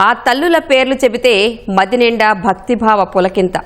ఆ తల్లుల పేర్లు చెబితే మది నిండా భక్తిభావ పులకింత.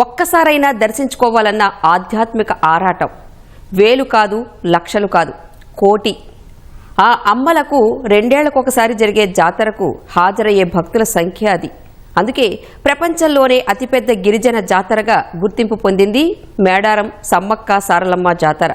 ఒక్కసారైనా దర్శించుకోవాలన్న ఆధ్యాత్మిక ఆరాటం. వేలు కాదు లక్షలు కాదు కోటి. ఆ అమ్మలకు రెండేళ్ళకొకసారి జరిగే జాతరకు హాజరయ్యే భక్తుల సంఖ్య అది. అందుకే ప్రపంచంలోనే అతిపెద్ద గిరిజన జాతరగా గుర్తింపు పొందింది మేడారం సమ్మక్క సారలమ్మ జాతర.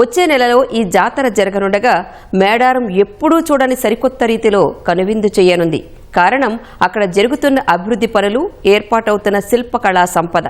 వచ్చే నెలలో ఈ జాతర జరగనుండగా మేడారం ఎప్పుడూ చూడని సరికొత్త రీతిలో కనువిందు చేయనుంది. కారణం అక్కడ జరుగుతున్న అభివృద్ధి పనులు ఏర్పాటవుతున్న శిల్పకళా సంపద.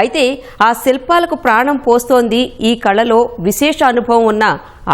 అయితే ఆ శిల్పాలకు ప్రాణం పోస్తోంది ఈ కళలో విశేష అనుభవం ఉన్న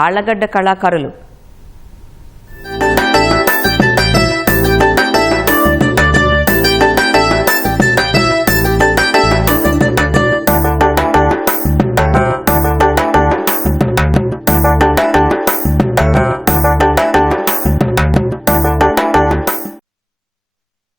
ఆళ్ళగడ్డ కళాకారులు.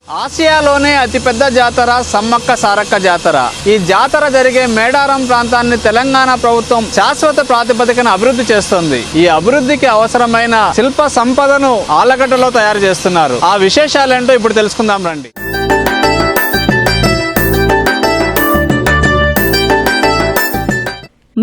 ఆసియాలోనే అతిపెద్ద జాతర సమ్మక్క సారక్క జాతర. ఈ జాతర జరిగే మేడారం ప్రాంతాన్ని తెలంగాణ ప్రభుత్వం శాశ్వత ప్రాతిపదికన అభివృద్ధి చేస్తుంది. ఈ అభివృద్ధికి అవసరమైన శిల్ప సంపదను ఆలగడ్డలో తయారు చేస్తున్నారు. ఆ విశేషాలేంటో ఇప్పుడు తెలుసుకుందాం రండి.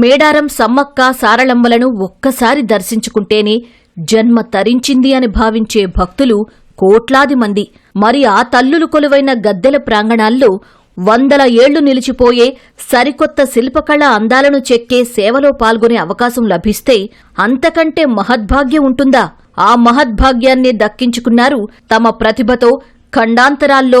మేడారం సమ్మక్క సారళమ్మలను ఒక్కసారి దర్శించుకుంటేనే జన్మ తరించింది అని భావించే భక్తులు కోట్లాది మంది. మరి ఆ తల్లులు కొలువైన గద్దెల ప్రాంగణాల్లో వందల ఏళ్ళు నిలిచిపోయే సరికొత్త శిల్పకళ అందాలను చెక్కే సేవలో పాల్గొనే అవకాశం లభిస్తే అంతకంటే మహద్భాగ్యం ఉంటుందా? ఆ మహద్భాగ్యాన్ని దక్కించుకున్నారు తమ ప్రతిభతో ఖండాంతరాల్లో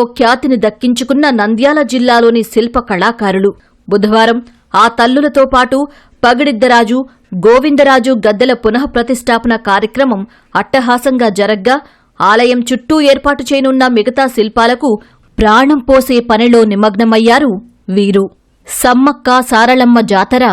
ఖ్యాతిని దక్కించుకున్న నంద్యాల జిల్లాలోని శిల్ప కళాకారులు. బుధవారం ఆ తల్లులతో పాటు పగిడిద్దరాజు గోవిందరాజు గద్దెల పునఃప్రతిష్టాపన కార్యక్రమం అట్టహాసంగా జరగ్గా ఆలయం చుట్టూ ఏర్పాటు చేయనున్న మిగతా శిల్పాలకు ప్రాణం పోసే పనిలో నిమగ్నమయ్యారు వీరు. సమ్మక్క సారళమ్మ జాతర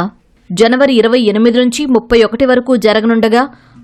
జనవరి ఇరవై ఎనిమిది నుంచి ముప్పై ఒకటి వరకు జరగనుండగా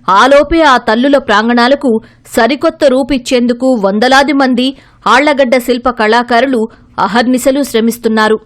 ఆలోపే ఆ తల్లుల ప్రాంగణాలకు సరికొత్త రూపిచ్చేందుకు వందలాది మంది ఆళ్ళగడ్డ శిల్ప కళాకారులు అహర్నిశలు శ్రమిస్తున్నారు.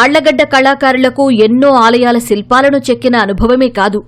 ఆళ్ళగడ్డ కళాకారులకు ఎన్నో ఆలయాల శిల్పాలను చెక్కిన అనుభవమే కాదు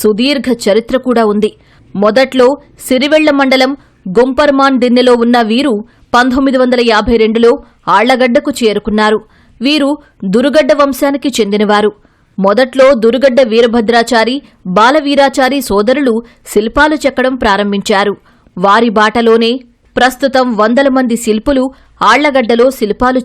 సుదీర్ఘ చరిత్ర కూడా ఉంది. మొదట్లో సిరివెళ్ళ మండలం గుంపర్మాన్ దిన్నెలో ఉన్న వీరు పంతొమ్మిది వందల యాభై రెండులో ఆళ్ళగడ్డకు చేరుకున్నారు. వీరు దురుగడ్డ వంశానికి చెందినవారు. మొదట్లో దురుగడ్డ వీరభద్రాచారి బాలవీరాచారి సోదరులు శిల్పాలు చెక్కడం ప్రారంభించారు. వారి బాటలోనే ప్రస్తుతం వందల మంది శిల్పులు ఆళ్ళగడ్డలో శిల్పాలు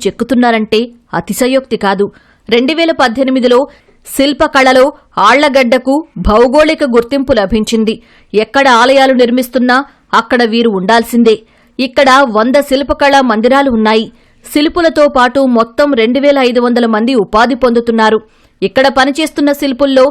చెక్కుతున్నారంటే అతిశయోక్తి కాదు. రెండు వేల పద్దెనిమిదిలో శిల్పకళలో ఆళ్ళగడ్డకు భౌగోళిక గుర్తింపు లభించింది. ఎక్కడ ఆలయాలు నిర్మిస్తున్నా అక్కడ వీరు ఉండాల్సిందే. ఇక్కడ వంద శిల్పకళా మందిరాలు ఉన్నాయి. శిల్పులతో పాటు మొత్తం రెండు వేల ఐదు వందల మంది ఉపాధి పొందుతున్నారు. ఇక్కడ పనిచేస్తున్న శిల్పుల్లో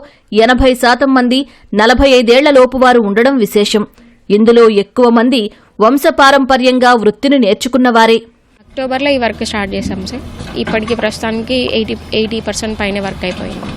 ఎనభై శాతం మంది నలభై ఐదేళ్ళలోపు వారు ఉండడం విశేషం. ఇందులో ఎక్కువ మంది వంశపారంపర్యంగా వృత్తిని నేర్చుకున్నవారే. అక్టోబర్లో ఈ వర్క్ స్టార్ట్ చేసాం సార్. ఇప్పటికి ప్రస్తుతానికి ఎయిటీ ఎయిటీ పర్సెంట్ పైన వర్క్ అయిపోయింది.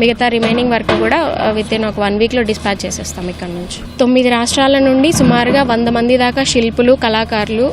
మిగతా రిమైనింగ్ వర్క్ కూడా విత్ ఇన్ ఒక వన్ వీక్లో డిస్పాచ్ చేసేస్తాం ఇక్కడ నుంచి. తొమ్మిది రాష్ట్రాల నుండి సుమారుగా వంద మంది దాకా శిల్పులు కళాకారులు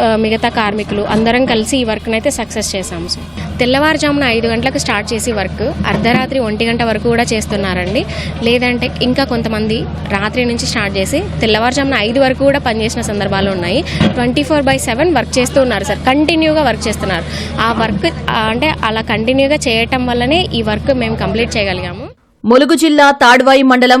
మిగతా కార్మికులు అందరం కలిసి ఈ వర్క్ని అయితే సక్సెస్ చేశాము సార్. తెల్లవారుజామున ఐదు గంటలకు స్టార్ట్ చేసి వర్క్ అర్ధరాత్రి ఒంటి గంట వరకు కూడా చేస్తున్నారండి. లేదంటే ఇంకా కొంతమంది రాత్రి నుంచి స్టార్ట్ చేసి తెల్లవారుజామున ఐదు వరకు కూడా పనిచేసిన సందర్భాలు ఉన్నాయి. Twenty four by seven work చేస్తూ ఉన్నారు సార్. కంటిన్యూగా వర్క్ చేస్తున్నారు. ఆ వర్క్ అంటే అలా కంటిన్యూగా చేయటం వల్లనే ఈ వర్క్ మేము కంప్లీట్ చేయగలిగాము. ములుగు జిల్లా తాడ్వాయి మండలం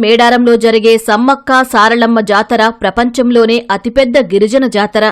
మేడారంలో జరిగే సమ్మక్క సారళమ్మ జాతర ప్రపంచంలోనే అతిపెద్ద గిరిజన జాతర.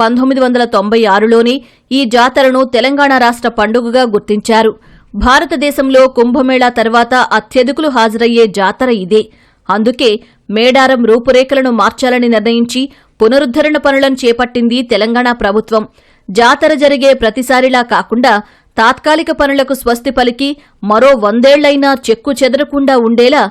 పంతొమ్మిది వందల తొంభై ఆరులోనే ఈ జాతరను తెలంగాణ రాష్ట్ర పండుగగా గుర్తించారు. భారతదేశంలో కుంభమేళా తర్వాత అత్యధికులు హాజరయ్యే జాతర ఇదే. అందుకే మేడారం రూపురేఖలను మార్చాలని నిర్ణయించి పునరుద్ధరణ పనులను చేపట్టింది తెలంగాణ ప్రభుత్వం. జాతర జరిగే ప్రతిసారిలా కాకుండా తాత్కాలిక పనులకు స్వస్తి పలికి మరో వందేళ్ళైనా చెక్కు చెదరకుండా ఉండేలా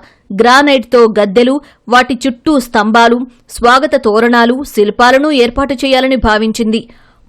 గ్రానైట్తో గద్దెలు వాటి చుట్టూ స్తంభాలు స్వాగత తోరణాలు శిల్పాలను ఏర్పాటు చేయాలని భావించింది.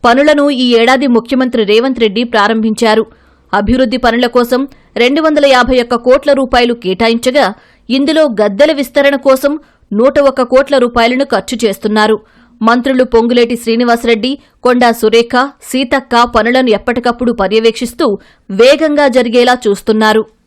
పనులను ఈ ఏడాది ముఖ్యమంత్రి రేవంత్ రెడ్డి ప్రారంభించారు. అభివృద్ధి పనుల కోసం రెండు వందల యాభై ఒక్క కోట్ల రూపాయలు కేటాయించగా ఇందులో గద్దెల విస్తరణ కోసం నూట ఒక్క కోట్ల రూపాయలను ఖర్చు చేస్తున్నారు. మంత్రులు పొంగులేటి శ్రీనివాసరెడ్డి కొండా సురేఖ సీతక్క పనులను ఎప్పటికప్పుడు పర్యవేక్షిస్తూ వేగంగా జరిగేలా చూస్తున్నారు.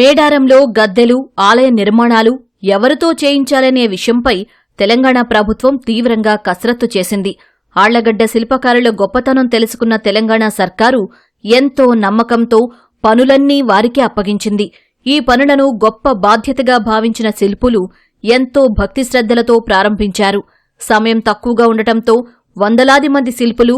మేడారంలో గద్దెలు ఆలయ నిర్మాణాలు ఎవరితో చేయించాలనే విషయంపై తెలంగాణ ప్రభుత్వం తీవ్రంగా కసరత్తు చేసింది. ఆళ్ళగడ్డ శిల్పకారుల గొప్పతనం తెలుసుకున్న తెలంగాణ సర్కారు ఎంతో నమ్మకంతో పనులన్నీ వారికే అప్పగించింది. ఈ పనులను గొప్ప బాధ్యతగా భావించిన శిల్పులు ఎంతో భక్తి శ్రద్ధలతో ప్రారంభించారు. సమయం తక్కువగా ఉండటంతో వందలాది మంది శిల్పులు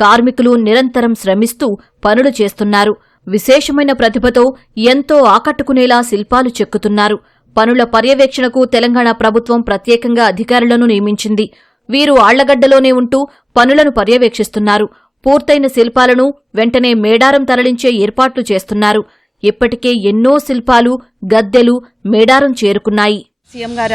కార్మికులు నిరంతరం శ్రమిస్తూ పనులు చేస్తున్నారు. విశేషమైన ప్రతిభతో ఎంతో ఆకట్టుకునేలా శిల్పాలు చెక్కుతున్నారు. పనుల పర్యవేక్షణకు తెలంగాణ ప్రభుత్వం ప్రత్యేకంగా అధికారులను నియమించింది. వీరు ఆళ్ళగడ్డలోనే ఉంటూ పనులను పర్యవేక్షిస్తున్నారు. పూర్తయిన శిల్పాలను వెంటనే మేడారం తరలించే ఏర్పాట్లు చేస్తున్నారు. ఇప్పటికే ఎన్నో శిల్పాలు గద్దెలు మేడారం చేరుకున్నాయి. సీఎం గారి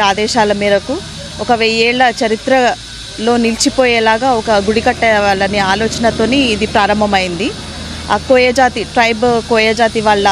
ఆదేశాల మేరకు ఒక వెయ్యేళ్ళ చరిత్రలో నిలిచిపోయేలాగా ఒక గుడి కట్టాలనే ఆలోచనతోని ఇది ప్రారంభమైంది. కోయజాతి ట్రైబ్ కోయజాతి వాళ్ళ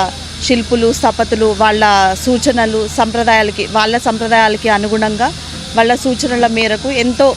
శిల్పులు స్థపతులు వాళ్ళ సూచనలు సంప్రదాయాలకి వాళ్ళ సంప్రదాయాలకి అనుగుణంగా వాళ్ళ సూచనల మేరకు ఎంతో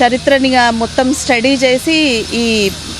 చరిత్రనిగా మొత్తం స్టడీ చేసి ఈ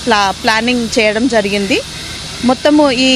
ప్లా ప్లానింగ్ చేయడం జరిగింది. మొత్తము ఈ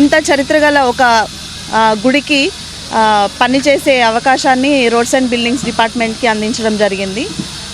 ఇంత చరిత్ర గల ఒక గుడికి పనిచేసే అవకాశాన్ని రోడ్స్ అండ్ బిల్డింగ్స్ డిపార్ట్మెంట్కి అందించడం జరిగింది.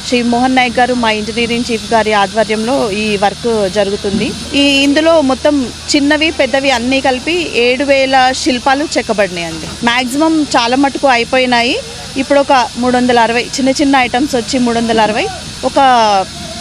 శ్రీ మోహన్ నాయక్ గారు మా ఇంజనీరింగ్ చీఫ్ గారి ఆధ్వర్యంలో ఈ వర్క్ జరుగుతుంది. ఈ ఇందులో మొత్తం చిన్నవి పెద్దవి అన్నీ కలిపి ఏడు వేల శిల్పాలు చెక్కబడినాయండి. మ్యాక్సిమం చాలా మటుకు అయిపోయినాయి. ఇప్పుడు ఒక మూడు వందల అరవై చిన్న చిన్న ఐటమ్స్ వచ్చి మూడు వందల అరవై ఒక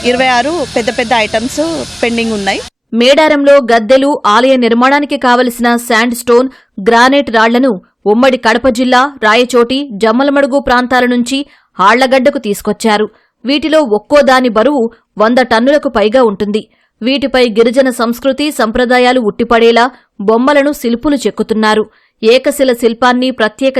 ఇరవై ఆరు పెద్ద పెద్ద ఐటమ్స్ పెండింగ్ ఉన్నాయి. మేడారంలో గద్దెలు ఆలయ నిర్మాణానికి కావలసిన శాండ్ స్టోన్ గ్రానైట్ రాళ్ళను ఉమ్మడి కడప జిల్లా రాయచోటి జమ్మలమడుగు ప్రాంతాల నుంచి ఆళ్ళగడ్డకు తీసుకొచ్చారు. వీటిలో ఒక్కో దాని బరువు వంద టన్నులకు పైగా ఉంటుంది. వీటిపై గిరిజన సంస్కృతి సంప్రదాయాలు ఉట్టిపడేలా బొమ్మలను శిల్పులు చెక్కుతున్నారు. ఏకశిల శిల్పాన్ని ప్రత్యేక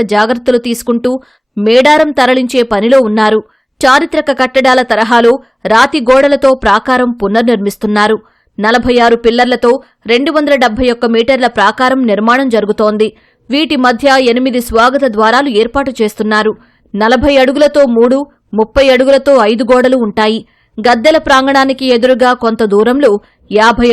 జాగ్రత్తలు తీసుకుంటూ మేడారం తరలించే పనిలో ఉన్నారు. చారిత్రక కట్టడాల తరహాలో రాతి గోడలతో ప్రాకారం పునర్నిర్మిస్తున్నారు. నలభై ఆరు పిల్లర్లతో రెండు వందల డెబ్బై ఒక్క మీటర్ల ప్రాకారం నిర్మాణం జరుగుతోంది. వీటి మధ్య ఎనిమిది స్వాగత ద్వారాలు ఏర్పాటు చేస్తున్నారు. నలభై అడుగులతో మూడు ముప్పై అడుగులతో ఐదు గోడలు ఉంటాయి. గద్దెల ప్రాంగణానికి ఎదురుగా కొంత దూరంలో యాభై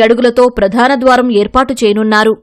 అడుగులతో ప్రధాన ద్వారం ఏర్పాటు చేయనున్నారు.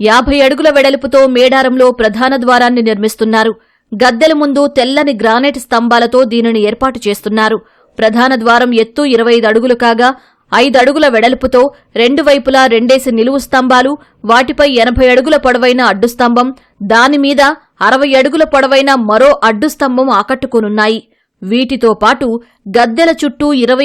యాభై అడుగుల వెడల్పుతో మేడారంలో ప్రధాన ద్వారాన్ని నిర్మిస్తున్నారు. గద్దెల ముందు తెల్లని గ్రానైట్ స్తంభాలతో దీనిని ఏర్పాటు చేస్తున్నారు. ప్రధాన ద్వారం ఎత్తు ఇరవై ఐదు అడుగులు కాగా ఐదు అడుగుల వెడల్పుతో రెండు వైపులా రెండేసి నిలువు స్తంభాలు వాటిపై ఎనభై అడుగుల పొడవైన అడ్డు స్తంభం దానిమీద అరవై అడుగుల పొడవైన మరో అడ్డు స్తంభం ఆకట్టుకునున్నాయి. వీటితో పాటు గద్దెల చుట్టూ ఇరవై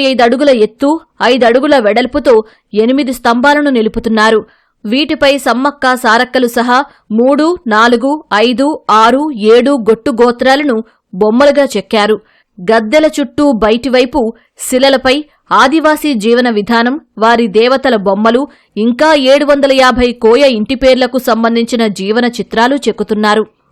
ఐదు అడుగుల ఎత్తు ఐదు అడుగుల వెడల్పుతో ఎనిమిది స్తంభాలను నిలుపుతున్నారు. వీటిపై సమ్మక్క సారక్కలు సహా మూడు నాలుగు ఐదు ఆరు ఏడు గొట్టు గోత్రాలను బొమ్మలుగా చెక్కారు. గద్దెల చుట్టూ బయటివైపు శిలలపై ఆదివాసీ జీవన విధానం వారి దేవతల బొమ్మలు ఇంకా ఏడు వందల యాభై కోయ ఇంటి పేర్లకు సంబంధించిన జీవన చిత్రాలు చెక్కుతున్నారు.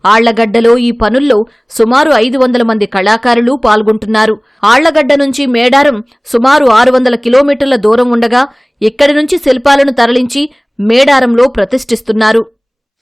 ఆళ్ళగడ్డలో ఈ పనుల్లో సుమారు ఐదు వందల మంది కళాకారులు పాల్గొంటున్నారు. ఆళ్ళగడ్డ నుంచి మేడారం సుమారు ఆరు వందల కిలోమీటర్ల దూరం ఉండగా ఇక్కడి నుంచి శిల్పాలను తరలించి మేడారంలో ప్రతిష్ఠిస్తున్నారు.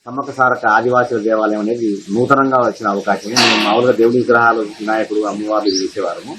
సమ్మక్క సారక్క ఆదివాసుల దేవాలయం అనేది నూతనంగా వచ్చిన అవకాశం మేము మామూలుగా దేవుడి విగ్రహాలు వినాయకుడు అమ్మవారు చేసేవారము.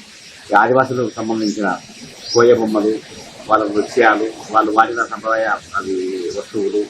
ఆదివాసులకు సంబంధించిన కోయ బొమ్మలు వాళ్ళ నృత్యాలు వాళ్ళు వాడిన సంప్రదాయ అవి వస్తువులు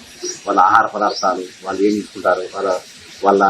వాళ్ళ ఆహార పదార్థాలు వాళ్ళు ఏం తీసుకుంటారు వాళ్ళ వాళ్ళ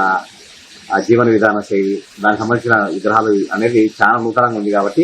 జీవన విధాన శైలి దానికి సంబంధించిన విగ్రహాలు అనేది చాలా నూతనంగా ఉంది కాబట్టి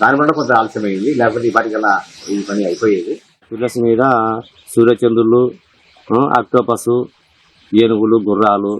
దాని వల్ల కొంత ఆలస్యమైంది. లేకపోతే ఇప్పటికల్లా ఈ పని అయిపోయేది. పిల్లర్స్ మీద సూర్యచంద్రులు ఆ, ఆక్టోపస్ ఏనుగులు గుర్రాలు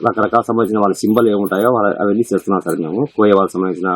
రకరకాల సంబంధించిన వాళ్ళ సింబల్ ఏముంటాయో వాళ్ళ అవన్నీ చేస్తున్నాం సార్ మేము. కోయ వాళ్ళకి సంబంధించిన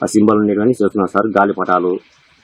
ఆ సింబల్ ఉండేవన్నీ చేస్తున్నాం సార్. గాలిపటాలు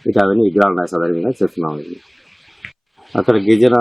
ఇక అవన్నీ విగ్రహాలు ఉన్నాయి సార్ అవన్నీ చేస్తున్నాం అక్కడ గిరిజన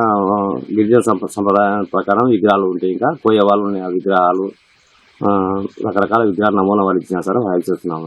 గిరిజన సంప్ర- సంప్రదాయం ప్రకారం విగ్రహాలు ఉంటాయి ఇంకా పోయే వాళ్ళు ఉన్నాయి. ఆ విగ్రహాలు రకరకాల విగ్రహాల నమూనా వాళ్ళు ఇచ్చినా సార్ వాళ్ళు చేస్తున్నాం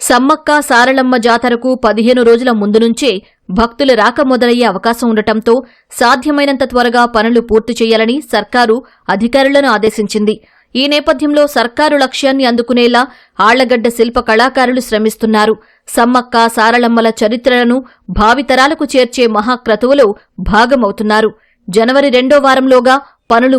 సమ్మక్క సారలమ్మ జాతరకు పదిహేను రోజుల ముందు నుంచే భక్తుల రాక మొదలయ్యే అవకాశం ఉండటంతో సాధ్యమైనంత త్వరగా పనులు పూర్తి చేయాలని సర్కారు అధికారులను ఆదేశించింది. ఈ నేపథ్యంలో సర్కారు లక్ష్యాన్ని అందుకునేలా ఆళ్ళగడ్డ శిల్ప కళాకారులు శ్రమిస్తున్నారు. సమ్మక్క సారళమ్మల చరిత్రలను భావితరాలకు చేర్చే మహాక్రతువులో భాగమవుతున్నారు. జనవరి రెండో వారంలోగా పనులు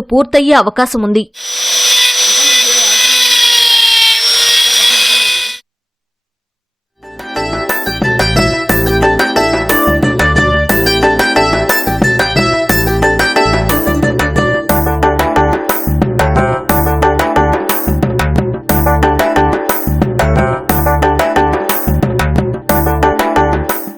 పూర్తయ్యే అవకాశముంది.